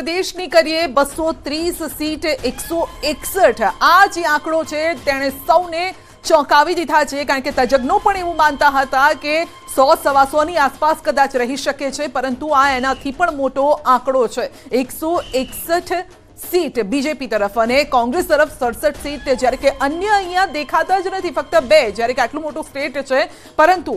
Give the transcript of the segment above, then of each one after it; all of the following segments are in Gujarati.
મધ્યપ્રદેશની કરીએ બસો ત્રીસ સીટ એકસો એકસઠ. આ જે આંકડો છે, તેણે સૌને ચોંકાવી દીધા છે, કારણ કે તજજ્ઞો પણ એવું માનતા હતા કે સો સવા સોની આસપાસ કદાચ રહી શકે છે, પરંતુ આ એનાથી પણ મોટો આંકડો છે. એકસો એકસઠ સીટ બીજેપી તરફ અને કોંગ્રેસ તરફ સડસઠ સીટ જ્યારે કે અન્ય અહીંયા દેખાતા જ નથી, ફક્ત બે, જ્યારે કે આટલું મોટું સ્ટેટ છે. પરંતુ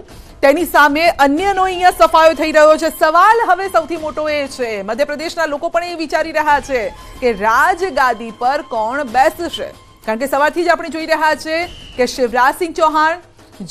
તેની સામે અન્યનો અહીંયા સફાયો થઈ રહ્યો છે. સવાલ હવે સૌથી મોટો એ છે, મધ્યપ્રદેશના લોકો પણ એ વિચારી રહ્યા છે કે રાજગાદી પર કોણ બેસશે? કારણ કે સવારથી જ આપણે જોઈ રહ્યા છે કે શિવરાજસિંહ ચૌહાણ,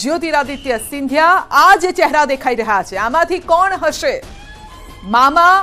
જ્યોતિરાદિત્ય સિંધિયા આ જે ચહેરા દેખાઈ રહ્યા છે, આમાંથી કોણ હશે? મામા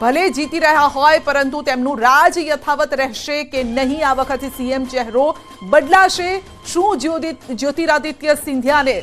ભલે જીતી રહ્યા હોય, પરંતુ તેમનું રાજ યથાવત રહેશે કે નહીં? આ વખતે સીએમ ચહેરો બદલાશે. શું જ્યોતિરાદિત્ય સિંધિયાને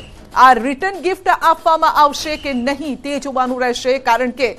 આ રિટર્ન ગિફ્ટ આપવામાં આવશે કે નહીં તે જોવાનું રહેશે, કારણ કે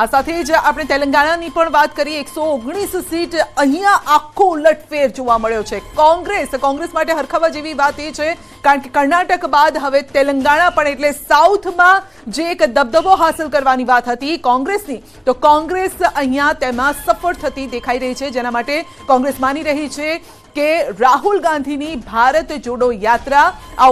આ સાથે જ આપણે તેલંગાણાની પણ વાત કરીએ. એકસો ઓગણીસ સીટ અહીંયા આખો ઉલટફેર જોવા મળ્યો છે. કોંગ્રેસ કોંગ્રેસ માટે હરખાવા જેવી વાત એ છે, કારણ કે કર્ણાટક બાદ હવે તેલંગાણા પણ એટલે સાઉથમાં જે એક દબદબો હાંસલ કરવાની વાત હતી કોંગ્રેસની, તો કોંગ્રેસ અહીંયા તેમાં સફળ થતી દેખાઈ રહી છે. જેના માટે કોંગ્રેસ માની રહી છે કે રાહુલ ગાંધીની ભારત જોડો યાત્રા, આ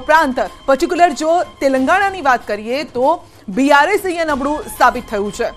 ઉપરાંત પર્ટિક્યુલર જો તેલંગાણાની વાત કરીએ તો બીઆરએસ અહીંયા નબળું સાબિત થયું છે.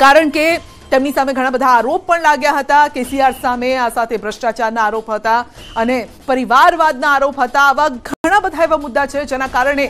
કારણ કે તેમની સામે ઘણા બધા આરોપ પણ લાગ્યા હતા. કેસીઆર સામે આ સાથે ભ્રષ્ટાચારના આરોપ હતા અને પરિવારવાદના આરોપ હતા. આવા ઘણા બધા એવા મુદ્દા છે જેના કારણે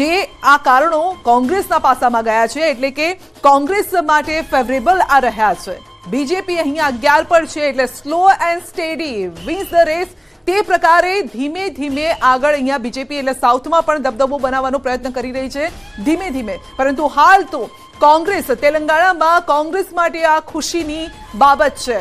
જે આ કારણો કોંગ્રેસના પાસામાં ગયા છે એટલે કે કોંગ્રેસ માટે ફેવરેબલ આ રહ્યા છે. બીજેપી અહીંયા અગિયાર પર છે એટલે slow and steady wins the race તે પ્રકારે ધીમે ધીમે આગળ અહીંયા બીજેપી એટલે સાઉથમાં પણ દબદબો બનાવવાનો પ્રયત્ન કરી રહી છે. ધીમે ધીમે. પરંતુ હાલ તો કોંગ્રેસ, તેલંગાણામાં કોંગ્રેસ માટે આ ખુશીની બાબત છે.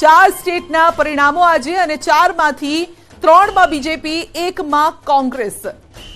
ચાર સ્ટેટના પરિણામો આજે અને ચારમાંથી ત્રણમાં બીજેપી એકમાં કોંગ્રેસ.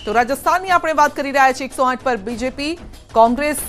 તો રાજસ્થાનની આપણે વાત કરી રહ્યા છીએ એકસો આઠ પર બીજેપી કોંગ્રેસ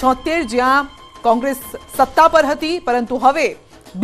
છોતેર જ્યાં કોંગ્રેસ સત્તા પર હતી, પરંતુ હવે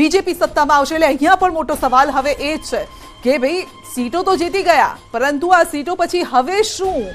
બીજેપી સત્તામાં આવશે એટલે અહીંયા પણ મોટો સવાલ હવે એ જ છે કે ભાઈ સીટો તો જીતી ગયા, પરંતુ આ સીટો પછી હવે શું?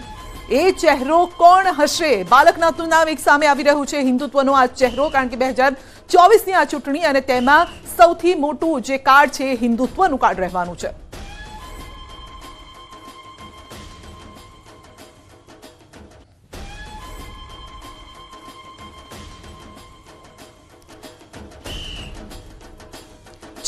એ ચહેરો કોણ હશે? બાળકનાથનું નામ એક સામે આવી રહ્યું છે હિન્દુત્વનો આ ચહેરો, કારણ કે બે હજાર ચોવીસની આ ચૂંટણી અને તેમાં સૌથી મોટું જે કાર્ડ છે હિન્દુત્વનું કાર્ડ રહેવાનું છે.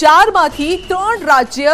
ચારમાંથી ત્રણ રાજ્ય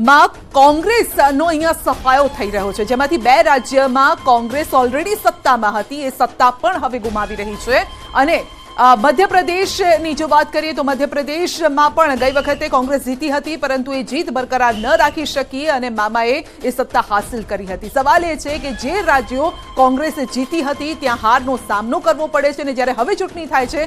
માં કોંગ્રેસનો અહીંયા સફાયો થઈ રહ્યો છે. જેમાંથી બે રાજ્યમાં કોંગ્રેસ ઓલરેડી સત્તામાં હતી. એ સત્તા પણ હવે ગુમાવી રહી છે. અને મધ્યપ્રદેશની જો વાત કરીએ તો મધ્યપ્રદેશમાં પણ ગઈ વખતે કોંગ્રેસ જીતી હતી, પરંતુ એ જીત બરકરાર ન રાખી શકી અને મામાએ એ સત્તા હાંસિલ કરી હતી. સવાલ એ છે કે જે રાજ્યો કોંગ્રેસ જીતી હતી, ત્યાં હારનો સામનો કરવો પડે છે અને જ્યારે હવે ચૂંટણી થાય છે,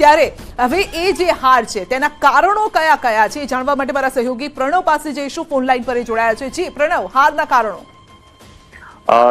ત્યારે હવે એ જે હાર છે, તેના કારણો કયા કયા છે જાણવા માટે મારા સહયોગી પ્રણવ પાસે જઈશું. ફોન લાઈન પર જોડાયા છે. જી, પ્રણવ, હારના કારણો.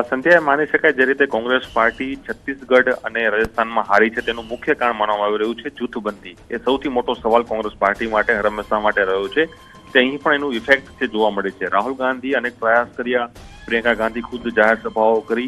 સંધ્યાએ માની શકાય જે રીતે કોંગ્રેસ પાર્ટી છત્તીસગઢ અને રાજસ્થાનમાં હારી છે તેનું મુખ્ય કારણ માનવામાં આવી રહ્યું છે જૂથબંધી. એ સૌથી મોટો સવાલ કોંગ્રેસ પાર્ટી માટે હંમેશા માટે રહ્યો છે. તે અહીં પણ એનું ઇફેક્ટ છે જોવા મળે છે. રાહુલ ગાંધી અનેક પ્રયાસ કર્યા. પ્રિયંકા ગાંધી ખુદ જાહેર સભાઓ કરી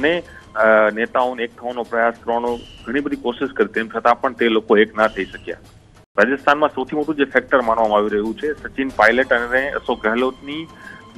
અને નેતાઓને એક થવાનો પ્રયાસ કરવાનો ઘણી બધી કોશિશ કરી. તેમ છતાં પણ તે લોકો એક ના થઈ શક્યા. રાજસ્થાનમાં સૌથી મોટું જે ફેક્ટર માનવામાં આવી રહ્યું છે, સચિન પાયલટ અને અશોક ગેહલોતની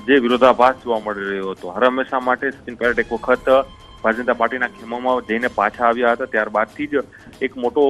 જે વિરોધાભાસ જોવા મળી રહ્યો હતો. હર હંમેશા માટે સચિન પાયલટ એક વખત ભારતીય પાર્ટીના ખેમામાં જઈને પાછા આવ્યા હતા. ત્યારબાદથી જ એક મોટો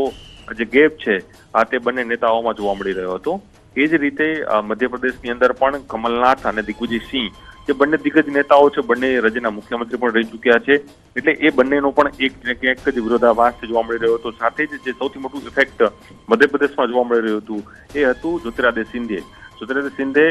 જે ગેપ છે, આ તે બંને નેતાઓમાં જોવા મળી રહ્યો હતો. એ જ રીતે મધ્યપ્રદેશની અંદર પણ કમલનાથ અને દિગ્વિજયસિંહ જે બંને દિગ્ગજ નેતાઓ છે, બંને રાજ્યના મુખ્યમંત્રી પણ રહી ચૂક્યા છે. એટલે એ બંનેનો પણ એક ક્યાંક જ વિરોધાભાસ જોવા મળી રહ્યો હતો. સાથે જ જે સૌથી મોટું ઇફેક્ટ મધ્યપ્રદેશમાં જોવા મળી રહ્યું હતું એ હતું જ્યોતિરાદિત્ય સિંધે. જ્યોતિરાદિત્ય સિંધે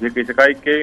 જે કહી શકાય કે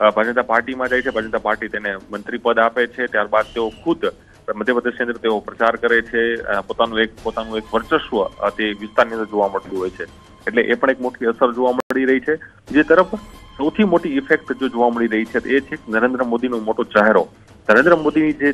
જનતા પાર્ટીમાં જાય છે. ભાજપા પાર્ટી તેને મંત્રી પદ આપે છે. ત્યારબાદ તેઓ ખુદ મધ્યપ્રદેશની અંદર તેઓ પ્રચાર કરે છે. પોતાનું એક પોતાનું એક વર્ચસ્વ તે વિસ્તારની અંદર જોવા મળતું હોય છે. એટલે એ પણ એક મોટી અસર જોવા મળી રહી છે. બીજી તરફ સૌથી મોટી ઇફેક્ટ જો જોવા મળી રહી છે એ છે નરેન્દ્ર મોદીનો મોટો ચહેરો. નરેન્દ્ર મોદીની જે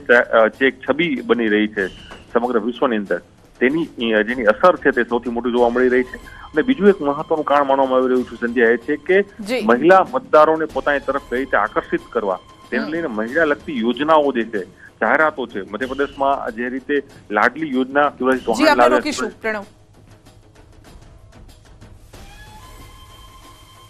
જે એક છબી બની રહી છે સમગ્ર વિશ્વની અંદર. તેની જેની અસર છે તે સૌથી મોટી જોવા મળી રહી છે. અને બીજું એક મહત્વનું કારણ માનવામાં આવી રહ્યું છે સંધ્યા એ છે કે મહિલા મતદારોને પોતાની તરફ કઈ રીતે આકર્ષિત કરવા તેને લઈને મહિલા લગતી યોજનાઓ જે છે જાહેરાતો છે મધ્યપ્રદેશમાં જે રીતે લાડલી યોજના શિવરાજ ચૌહાણ લાવે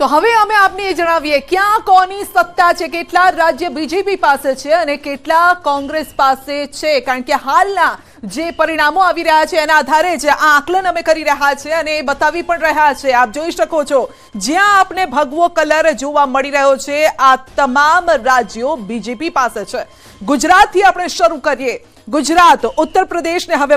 તો હવે અમે આપને એ જણાવીએ, ક્યાં કોની સત્તા છે? કેટલા રાજ્ય બીજેપી પાસે છે અને કેટલા કોંગ્રેસ પાસે છે? કારણ કે હાલના જે પરિણામો આવી રહ્યા છે, એના આધારે જ આ આકલન અમે કરી રહ્યા છે અને એ બતાવી પણ રહ્યા છે. આપ જોઈ શકો છો, જ્યાં આપને ભગવો કલર જોવા મળી રહ્યો છે, આ તમામ રાજ્યો બીજેપી પાસે છે. ગુજરાતથી આપણે શરૂ કરીએ. ગુજરાત ઉત્તર પ્રદેશ ને હવે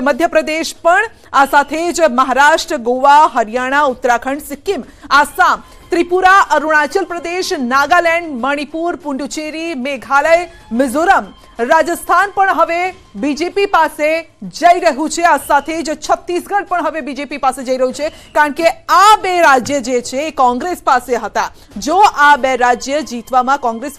મધ્યપ્રદેશ પણ, આ સાથે જ મહારાષ્ટ્ર, ગોવા, હરિયાણા, ઉત્તરાખંડ, સિક્કિમ, આસામ ત્રિપુરા અરુણાચલ પ્રદેશ નાગાલેન્ડ મણિપુર પુડુચેરી મેઘાલય મિઝોરમ રાજસ્થાન પણ હવે બીજેપી પાસે જઈ રહ્યું છે આ સાથે જ છત્તીસગઢ પણ હવે બીજેપી પાસે જઈ રહ્યું છે કારણ કે આ બે રાજ્ય જે છે એ કોંગ્રેસ પાસે હતા જો આ બે રાજ્ય જીતવામાં કોંગ્રેસ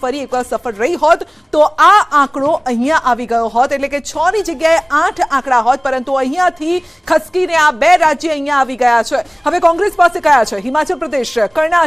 ફરી એકવાર સફળ રહી હોત તો આ આંકડો અહીંયા આવી ગયો હોત એટલે કે છ ની જગ્યાએ આઠ આંકડા હોત પરંતુ અહીંયાથી ખસકીને આ બે રાજ્ય અહીંયા આવી ગયા છે હવે કોંગ્રેસ પાસે કયા છે હિમાચલ પ્રદેશ કર્ણાટક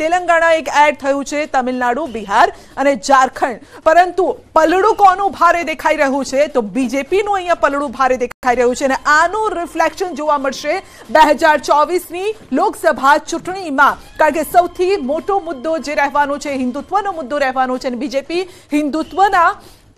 તેલંગાણા એક એડ થયું છે, તમિલનાડુ, બિહાર અને ઝારખંડ. પરંતુ પલડું કોનું ભારે દેખાઈ રહ્યું છે? તો બીજેપીનું અહીંયા પલડું ભારે દેખાઈ રહ્યું છે અને આનું રિફ્લેક્શન જોવા મળશે બે હજાર ચોવીસની લોકસભા ચૂંટણીમાં. કારણ કે સૌથી મોટો મુદ્દો જે રહેવાનો છે, હિન્દુત્વનો મુદ્દો રહેવાનો છે અને બીજેપી હિન્દુત્વના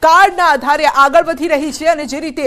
કાર્ડના આધારે આગળ વધી રહી છે અને જે રીતે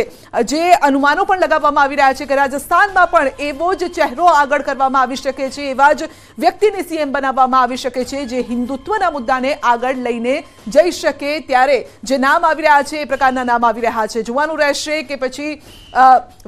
જે અનુમાનો પણ લગાવવામાં આવી રહ્યા છે કે રાજસ્થાનમાં પણ એવો જ ચહેરો આગળ કરવામાં આવી શકે છે, એવા જ વ્યક્તિને સીએમ બનાવવામાં આવી શકે છે જે હિન્દુત્વના મુદ્દાને આગળ લઈને જઈ શકે ત્યારે જે નામ આવી રહ્યા છે, એ પ્રકારના નામ આવી રહ્યા છે. જોવાનું રહેશે કે પછી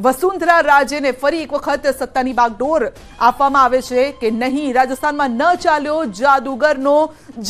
વસુંધરા રાજેને ફરી એક વખત સત્તાની બાગડોર આપવામાં આવે છે કે નહીં? રાજસ્થાનમાં ન ચાલ્યો જાદુગરનો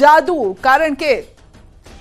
જાદુ. કારણ કે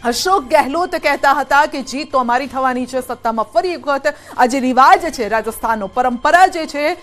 અશોક ગહેલોત કહેતા હતા કે જીત તો અમારી થવાની છે, સત્તામાં ફરી એક વખત. આ રિવાજ છે, રાજસ્થાનનો પરંપરા જે છે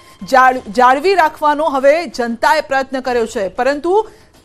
જાળવી રાખવાનો હવે જનતાએ પ્રયત્ન કર્યો છે. પરંતુ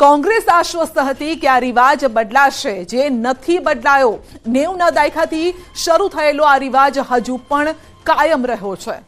કોંગ્રેસ આશ્વસ્ત હતી કે આ રિવાજ બદલાશે. જે નથી બદલાયો નેવના દાયકાથી શરૂ થયેલો આ રિવાજ હજુ પણ કાયમ રહ્યો છે.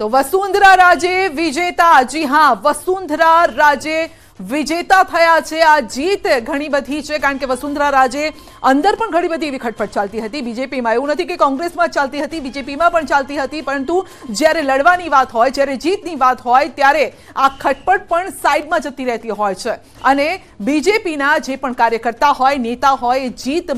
તો વસુંધરા રાજે વિજેતા. જી હા વસુંધરા રાજે વિજેતા થયા છે. આ જીત ઘણી બધી છે, કારણ કે વસુંધરા રાજે અંદર પણ ઘણી બધી એવી ખટપટ ચાલતી હતી. બીજેપીમાં એવું નથી કે કોંગ્રેસમાં ચાલતી હતી, બીજેપીમાં પણ ચાલતી હતી, પરંતુ જ્યારે લડવાની વાત હોય, જ્યારે જીતની વાત હોય, ત્યારે આ ખટપટ પણ સાઈડમાં જતી રહેતી હોય છે. અને બીજેપીના જે પણ કાર્યકર્તા હોય, નેતા હોય જીત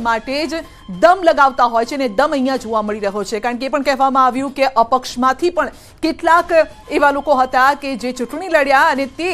માટે જ દમ લગાવતા હોય છે અને દમ અહીંયા જોવા મળી રહ્યો છે. કારણ કે એ પણ કહેવામાં આવ્યું કે અપક્ષમાંથી પણ કેટલાક એવા લોકો હતા કે જે ચૂંટણી લડ્યા અને તે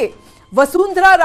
વસુંધરા